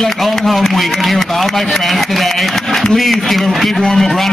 like old home week. I'm here with all my friends today. Please give a big warm round